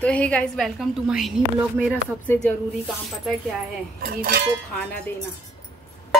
तो hey guys welcome to my new blog मेरा सबसे ज़रूरी काम पता है क्या है? ईवी को खाना देना।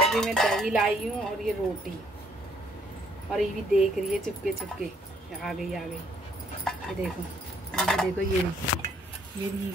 अभी मैं दही लाई हूँ और ये रोटी। और ये भी देख रही है चुपके चुपके। आ गई आ गई। ये देखो ये देखो, ये ये ईवी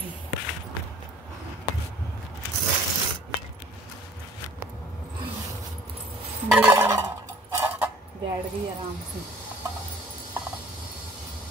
बैठ गई आराम से।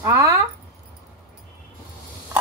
आ?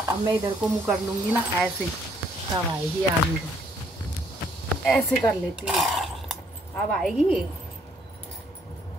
अब मैं इधर को मुँह कर लूँगी ना। ऐसे। तब आएगी आगे को ऐसे कर लेती हूँ। अब आएगी।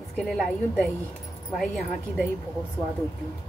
इसके लिए लाई हूँ दही। भाई यहाँ की दही बहुत स्वाद होती है।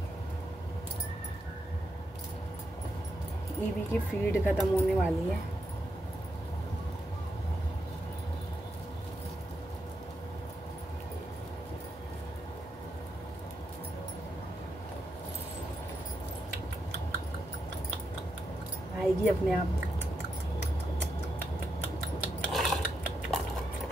ईवी की फ़ीड ख़त्म होने वाली है। आएगी अपने आप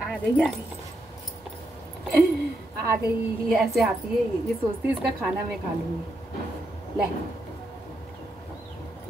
आ गई आ गई आ गई ऐसे आती है, ये सोचती है, इसका खाना मैं खा लूँगी। ले।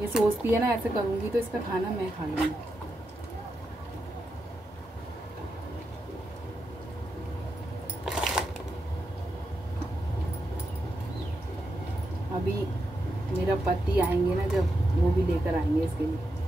ये सोचती है ना, ऐसे करूँगी तो इसका खाना मैं खा लूँगी। अभी मेरा पति आएँगे ना जब, वो भी लेकर आएँगे इसके लिए।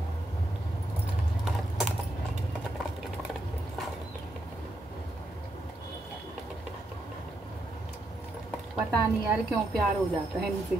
पता नहीं यार क्यों प्यार हो जाता है इनसे।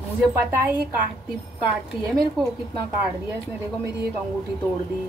मुझे पता है ये काटती काटती है मेरे को कितना काट दिया इसने। देखो मेरी एक अंगूठी तोड़ दी,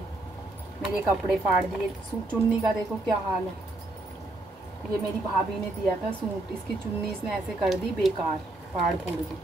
मेरे कपड़े फाड़ दिए। चुन्नी का देखो क्या हाल है। ये मेरी भाभी ने दिया था सूट, इसकी चुन्नी इसने ऐसे कर दी बेकार, फाड़ फूड़ दी।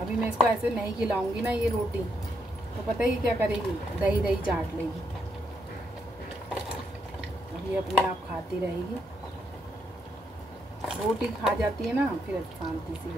अभी मैं इसको ऐसे नहीं खिलाऊँगी ना ये रोटी तो पता ही क्या करेगी? दही दही चाट लेगी। अभी अपने आप खाती रहेगी। रोटी खा जाती है ना, फिर शांति से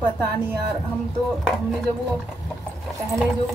पता नहीं यार, हम तो हमने जब वो पहले जो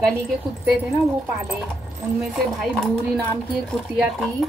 गली के कुत्ते थे ना, वो पाले। उनमें से भाई भूरी नाम की एक कुतिया थी।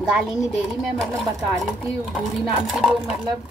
गाली नहीं दे रही मैं मतलब बता रही हूँ कि भूरी नाम की जो मतलब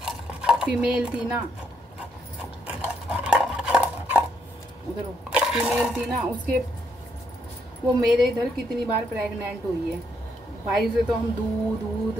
फीमेल थी ना उधर फीमेल थी ना, उसके वो मेरे इधर कितनी बार प्रेग्नेंट हुई है। भाई से तो हम दूध दूध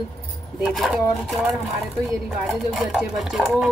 देते थे और और हमारे तो ये रिवाज है, जब बच्चे बच्चे को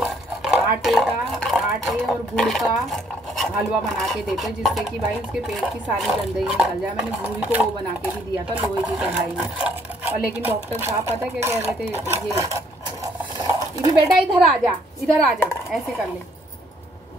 आटे का, आटे और गुड़ का हलवा बना के देते, जिससे कि भाई उसके पेट की सारी गंदगी निकल जाए। मैंने भूरी को वो बना के भी दिया था, लोहे की कढ़ाई में। और लेकिन डॉक्टर साहब पता क्या कह रहे थे? ये बेटा इधर आ जा, इधर आ जा, ऐसे कर ले।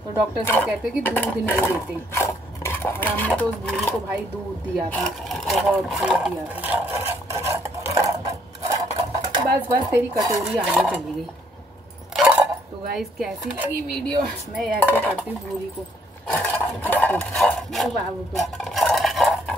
तो डॉक्टर साहब कहते कि दूध नहीं देते और हमने तो उस बूढ़ी को भाई दूध दिया था बहुत दूध दिया था बस बस तेरी कटोरी आगे चली गई तो गाइस कैसी लगी वीडियो मैं ऐसे करती हूँ बूढ़ी को बाबू को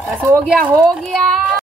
बस हो गया हो गया